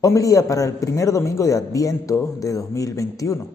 Homilía para el primer domingo de Adviento de 2021.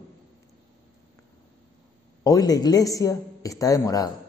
Hoy la iglesia está demorada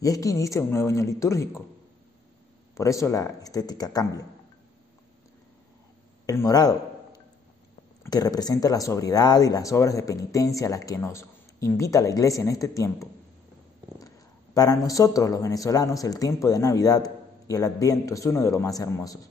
y es que inicia un nuevo año litúrgico. Por eso la estética cambia. El morado, que representa la sobriedad y las obras de penitencia a las que nos invita la iglesia en este tiempo. Para nosotros los venezolanos el tiempo de Navidad y el Adviento es uno de los más hermosos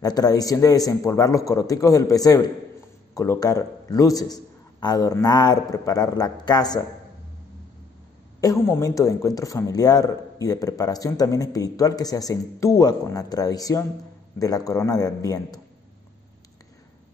la tradición de desempolvar los coroticos del pesebre, colocar luces, adornar, preparar la casa. Es un momento de encuentro familiar y de preparación también espiritual que se acentúa con la tradición de la corona de Adviento.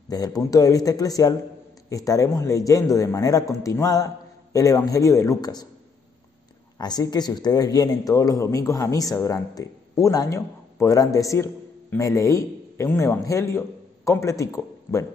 Desde el punto de vista eclesial, estaremos leyendo de manera continuada el Evangelio de Lucas. Así que si ustedes vienen todos los domingos a misa durante un año, podrán decir, me leí en un evangelio completico. Bueno,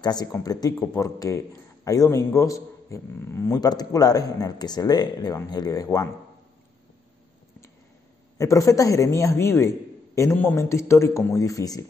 casi completico porque hay domingos eh, muy particulares en el que se lee el evangelio de Juan. El profeta Jeremías vive en un momento histórico muy difícil,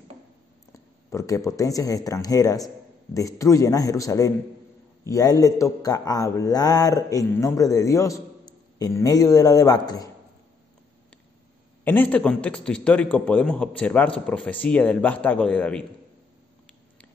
porque potencias extranjeras destruyen a Jerusalén y a él le toca hablar en nombre de Dios en medio de la debacle. En este contexto histórico podemos observar su profecía del vástago de David.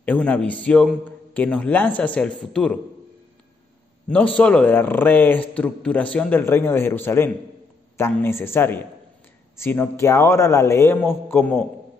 Es una visión que nos lanza hacia el futuro, no sólo de la reestructuración del reino de Jerusalén, tan necesaria, sino que ahora la leemos como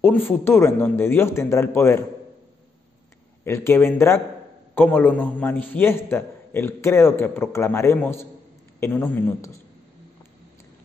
un futuro en donde Dios tendrá el poder, el que vendrá como lo nos manifiesta el credo que proclamaremos en unos minutos.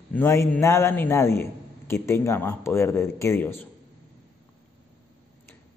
No hay nada ni nadie que tenga más poder que Dios.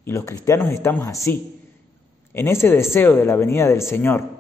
Y los cristianos estamos así, en ese deseo de la venida del Señor,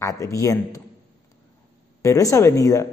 adviento. Pero esa venida,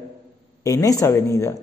en esa venida,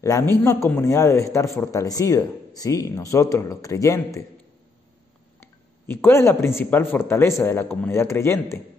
la misma comunidad debe estar fortalecida, ¿sí? Nosotros, los creyentes. ¿Y cuál es la principal fortaleza de la comunidad creyente?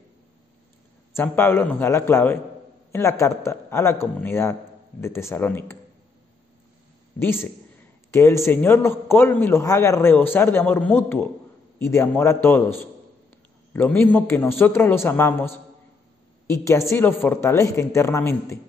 San Pablo nos da la clave en la carta a la comunidad de Tesalónica. Dice, que el Señor los colme y los haga rebosar de amor mutuo y de amor a todos, lo mismo que nosotros los amamos y que así los fortalezca internamente,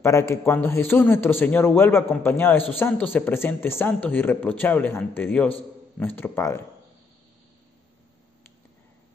para que cuando Jesús nuestro Señor vuelva acompañado de sus santos, se presente santos y irreprochables ante Dios nuestro Padre.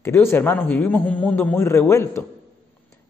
Queridos hermanos, vivimos un mundo muy revuelto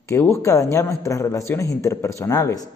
que busca dañar nuestras relaciones interpersonales,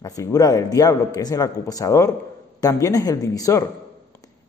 la figura del diablo, que es el acusador, también es el divisor,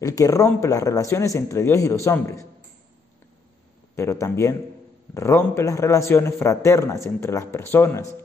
el que rompe las relaciones entre Dios y los hombres, pero también rompe las relaciones fraternas entre las personas.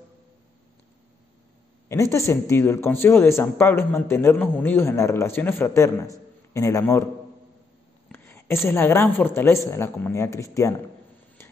En este sentido, el consejo de San Pablo es mantenernos unidos en las relaciones fraternas, en el amor. Esa es la gran fortaleza de la comunidad cristiana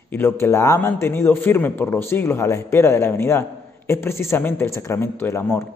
y lo que la ha mantenido firme por los siglos a la espera de la venida es precisamente el sacramento del amor,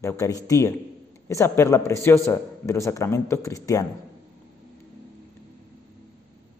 la Eucaristía, esa perla preciosa de los sacramentos cristianos.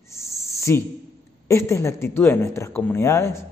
Sí, esta es la actitud de nuestras comunidades.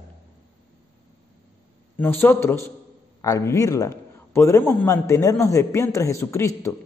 Nosotros, al vivirla, podremos mantenernos de pie entre Jesucristo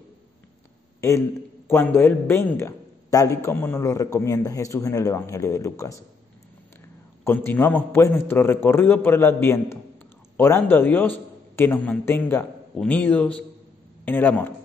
él, cuando Él venga, tal y como nos lo recomienda Jesús en el Evangelio de Lucas. Continuamos pues nuestro recorrido por el Adviento orando a Dios que nos mantenga unidos en el amor.